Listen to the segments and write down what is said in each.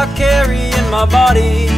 I carry in my body.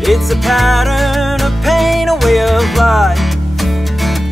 It's a pattern, a pain, a way of life.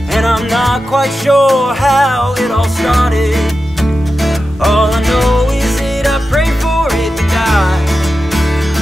And I'm not quite sure how it all started. All I know is that I pray for it to die.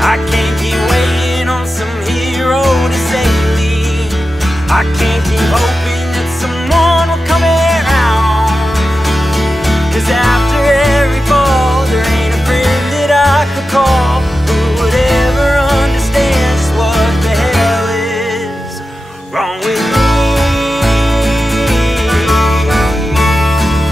I can't keep waiting on some hero to save me. I can't keep hoping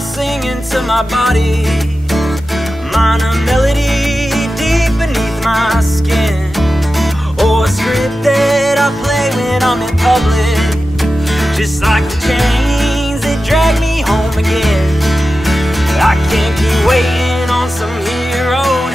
anthem I sing into my body. Minor melody deep beneath my skin. Or a script that I play when I'm in public. Just like the chains that drag me home again. I can't keep waiting on some hero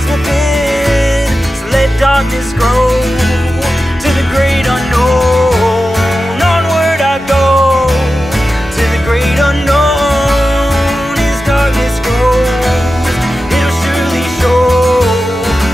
lies within. So let darkness grow to the great unknown. Onward I go to the great unknown as darkness grows. It'll surely show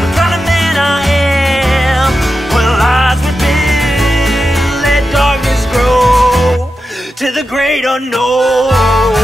what kind of man I am, what lies within. Let darkness grow to the great unknown.